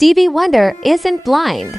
Stevie Wonder isn't blind.